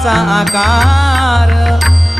रूपाचा आकार.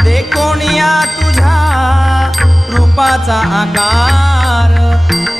देखोनिया तुझ्या रूपाचा आकार.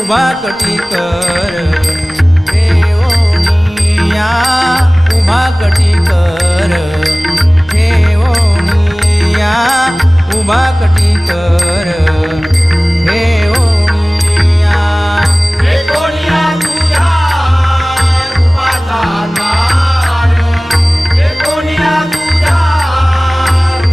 उभा कटी कर.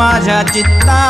माझ्या चित्ता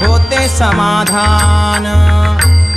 होते समाधान.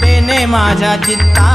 तेने माझ्या चित्ता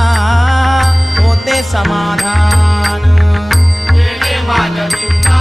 होते समाधान. तेने माझ्या चित्ता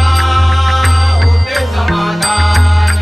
होते समाधान.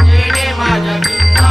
तेने माझ्या चित्ता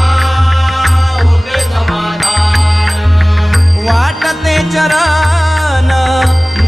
होते समाधान. वाटते चरण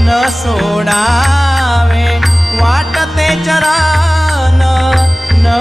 न सोडा.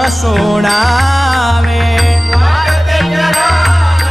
सोडावे. वाटते चरण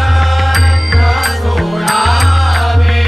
न सोडावे.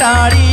टाळी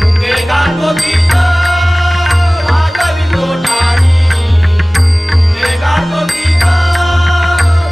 मुके गातो गीत वाजवितो टाळी मुके गातो गीत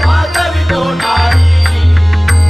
वाजवितो टाळी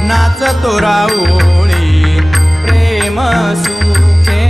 नाचतो राऊळी प्रेम सुखे.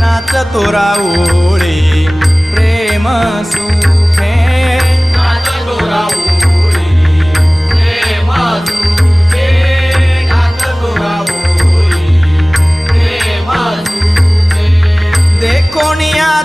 नाचतो राऊळी प्रेम सुखे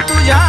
तुझ्या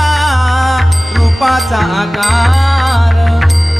रूपाचा आकार.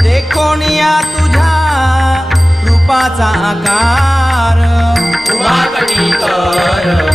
देखोनिया तुझ्या रूपाचा आकार. उभा कटी कर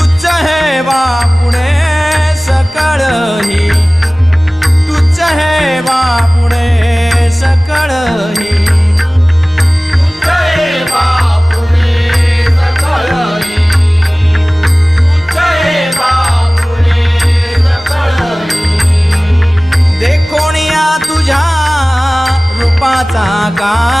Ah.